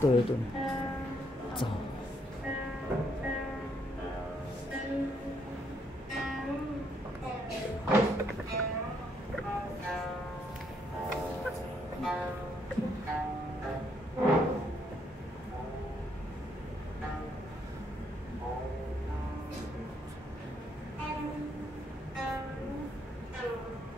对对，走。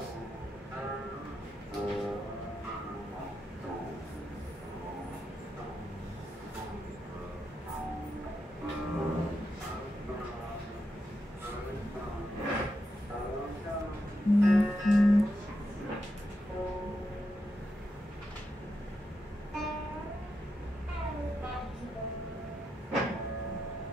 Yeah.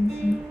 Mm-hmm.